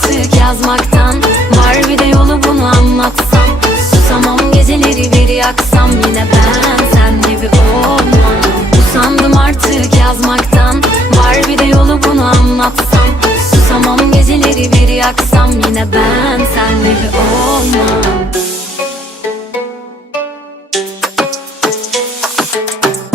artık yazmaktan. Var bir de yolu bunu anlatsam. Susamam geceleri bir yaksam. Yine ben sen gibi olmam Usandım artık yazmaktan. Var bir de yolu bunu anlatsam. Susamam geceleri bir yaksam. Yine ben sen gibi olmam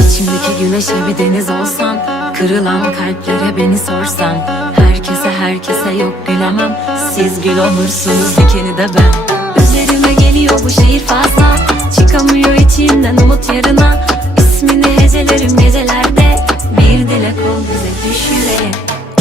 İçimdeki güneşe bir deniz olsan Kırılan kalplere beni sorsan Herkese yok gülemem. Siz gül olursunuz dikeni de ben. Üzerime geliyor bu şehir fazla. Çıkamıyor içimden umut yarına. İsmini hecelerim gecelerde. Bir dilek ol bize düş yüreğe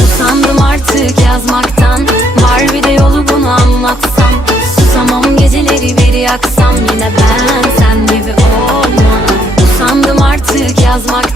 Usandım artık yazmaktan. Var bir de yolu bunu anlatsam. Susamam geceleri bir yaksam. Yine ben sen gibi olmam. Usandım artık yazmaktan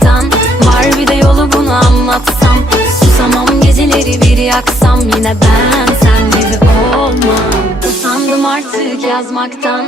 Susamam geceleri bir yaksam Yine ben sen gibi olmam. Usandım artık yazmaktan.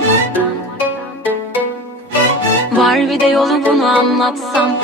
Var bir de yolu bunu anlatsam